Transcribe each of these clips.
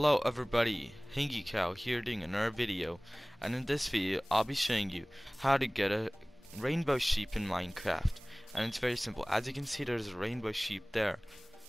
Hello everybody, HangeyCow here doing another video. And in this video I'll be showing you how to get a rainbow sheep in Minecraft. And it's very simple. As you can see there's a rainbow sheep there.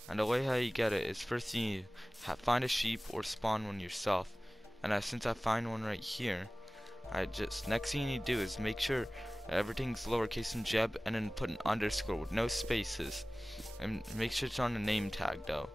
And the way how you get it is first you find a sheep or spawn one yourself. And uh, since I find one right here I just next thing you need to do is make sure everything's lowercase and jeb and then put an underscore with no spaces. And make sure it's on the name tag though.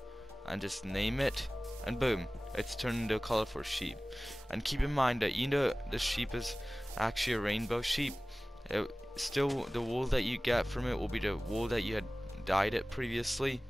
And just name it and boom it's turned into a colorful sheep. And keep in mind that you know the sheep is actually a rainbow sheep. It, still the wool that you get from it will be the wool that you had dyed it previously.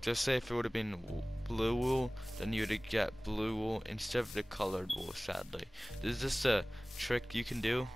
Just say if it would have been blue wool then you would get blue wool instead of the colored wool sadly. This is just a trick you can do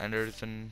and there's an,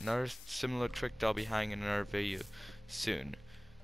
another similar trick that I'll be hanging in another video soon.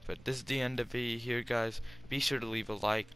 But this is the end of the video here guys. Be sure to leave a like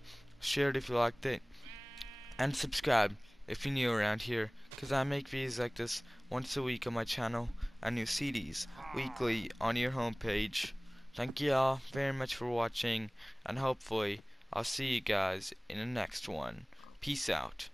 share it if you liked it, and subscribe if you're new around here, because I make videos like this once a week on my channel, and new CDs weekly on your homepage. Thank you all very much for watching, and hopefully I'll see you guys in the next one. Peace out.